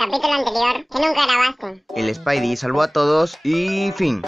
capítulo anterior que nunca grabaste. El Spidey salvó a todos y fin.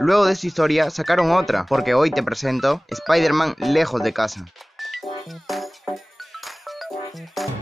Luego de esta historia sacaron otra, porque hoy te presento Spider-Man lejos de casa.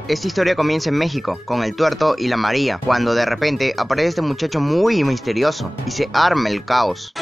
Esta historia comienza en México, con el tuerto y la María, cuando de repente aparece este muchacho muy misterioso y se arma el caos.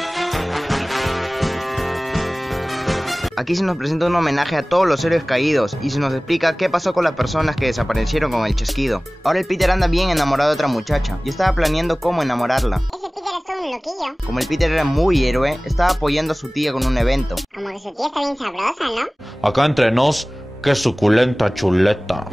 Aquí se nos presenta un homenaje a todos los héroes caídos y se nos explica qué pasó con las personas que desaparecieron con el chasquido. Ahora el Peter anda bien enamorado de otra muchacha y estaba planeando cómo enamorarla. Ese Peter es todo un loquillo. Como el Peter era muy héroe, estaba apoyando a su tía con un evento. Como que su tía está bien sabrosa, ¿no? Acá entre nos, qué suculenta chuleta.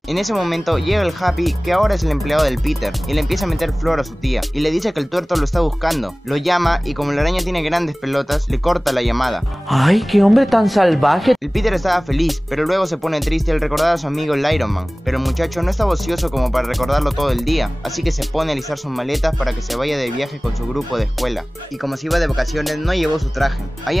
En ese momento llega el Happy, que ahora es el empleado del Peter, y le empieza a meter flor a su tía, y le dice que el tuerto lo está buscando. Lo llama y como la araña tiene grandes pelotas, le corta la llamada. Ay, qué hombre tan salvaje. El Peter estaba feliz, pero luego se pone triste al recordar a su amigo el Iron Man. Pero el muchacho no estaba ocioso como para recordarlo todo el día, así que se pone a alisar sus maletas para que se vaya de viaje con su grupo de escuela. Y como se iba de vacaciones, no llevó su traje. Ahí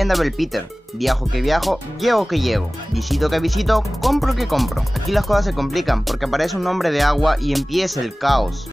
andaba el Peter. Viajo que viajo, llego que llego. Visito que visito, compro que compro. Aquí las cosas se complican porque aparece un hombre de agua y empieza el caos.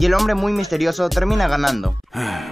Y el hombre muy misterioso termina ganando.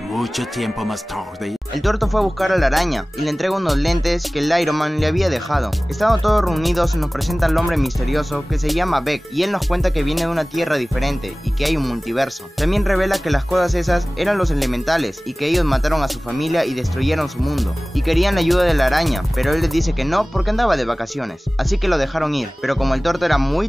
Mucho tiempo más tarde. El tuerto fue a buscar a la araña y le entrega unos lentes que el Iron Man le había dejado. Estando todos reunidos nos presenta al hombre misterioso que se llama Beck y él nos cuenta que viene de una tierra diferente y que hay un multiverso. También revela que las cosas esas eran los elementales y que ellos mataron a su familia y destruyeron su mundo. Y querían la ayuda de la araña, pero él les dice que no porque andaba de vacaciones. Así que lo dejaron ir, pero como el tuerto era muy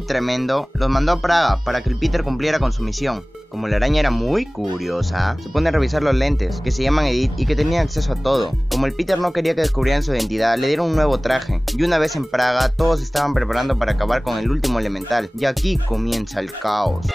tremendo, los mandó a Praga para que el Peter cumpliera con su misión. Como la araña era muy curiosa, se pone a revisar los lentes, que se llaman Edith y que tenían acceso a todo. Como el Peter no quería que descubrieran su identidad, le dieron un nuevo traje. Y una vez en Praga, todos estaban preparando para acabar con el último elemental. Y aquí comienza el caos.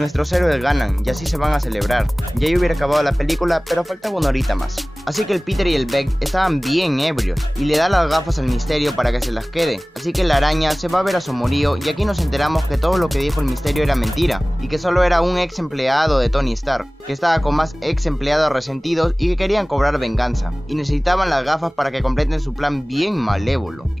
Nuestros héroes ganan y así se van a celebrar. Ya ahí hubiera acabado la película, pero faltaba una horita más. Así que el Peter y el Beck estaban bien ebrios y le da las gafas al misterio para que se las quede. Así que la araña se va a ver a su amorío y aquí nos enteramos que todo lo que dijo el misterio era mentira y que solo era un ex empleado de Tony Stark, que estaba con más ex empleados resentidos y que querían cobrar venganza y necesitaban las gafas para que completen su plan bien malévolo. Y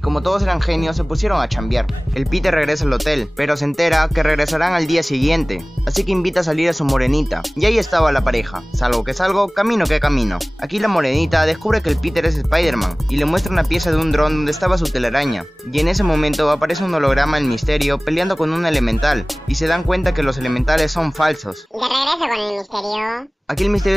como todos eran genios se pusieron a chambear. El Peter regresa al hotel, pero se entera que regresarán al día siguiente, así que invita a salir a su morenita. Y ahí estaba la pareja. Salgo que salgo, camino que camino. Aquí la morenita descubre que el Peter es Spider-Man y le muestra una pieza de un dron donde estaba su telaraña. Y en ese momento aparece un holograma en misterio peleando con un elemental y se dan cuenta que los elementales son falsos. De regreso con el misterio. Aquí el misterio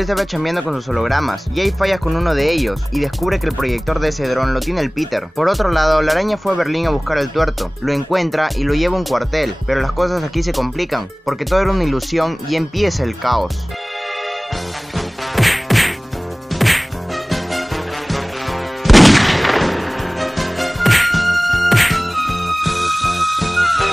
estaba chambeando con sus hologramas, y hay fallas con uno de ellos, y descubre que el proyector de ese dron lo tiene el Peter. Por otro lado, la araña fue a Berlín a buscar al tuerto, lo encuentra y lo lleva a un cuartel, pero las cosas aquí se complican, porque todo era una ilusión y empieza el caos.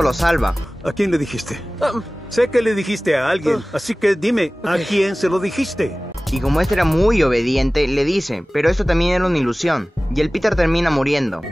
Lo salva. ¿A quién le dijiste? Ah, sé que le dijiste a alguien, ah. así que dime, ¿a quién se lo dijiste? Y como este era muy obediente, le dice, pero esto también era una ilusión. Y el Peter termina muriendo.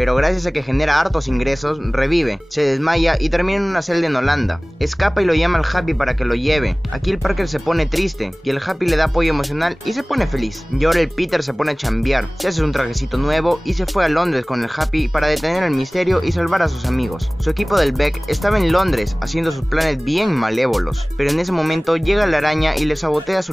Pero gracias a que genera hartos ingresos, revive, se desmaya y termina en una celda en Holanda. Escapa y lo llama al Happy para que lo lleve. Aquí el Parker se pone triste y el Happy le da apoyo emocional y se pone feliz. Y ahora el Peter se pone a chambear, se hace un trajecito nuevo y se fue a Londres con el Happy para detener el misterio y salvar a sus amigos. Su equipo del Beck estaba en Londres haciendo sus planes bien malévolos, pero en ese momento llega la araña y le sabotea su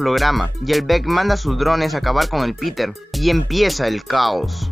holograma y el Beck manda sus drones a acabar con el Peter y empieza el caos.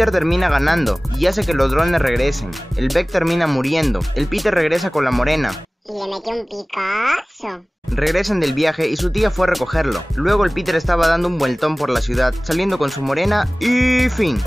Peter termina ganando y hace que los drones regresen. El Beck termina muriendo. El Peter regresa con la morena. Y le metió un picazo. Regresan del viaje y su tía fue a recogerlo. Luego el Peter estaba dando un vueltón por la ciudad, saliendo con su morena y fin.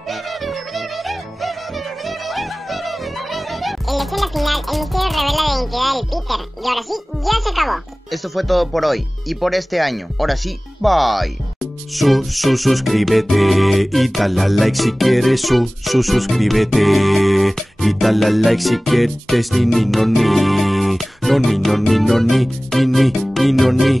En la escena final, el misterio revela la identidad del Peter. Y ahora sí, ya se acabó. Esto fue todo por hoy y por este año. Ahora sí, bye. Su, su, suscríbete y dale like si quieres. Su, su, suscríbete y dale like si quieres. Ni, ni, no, ni. No, ni, no, ni, no, ni, ni, ni, ni, no, ni.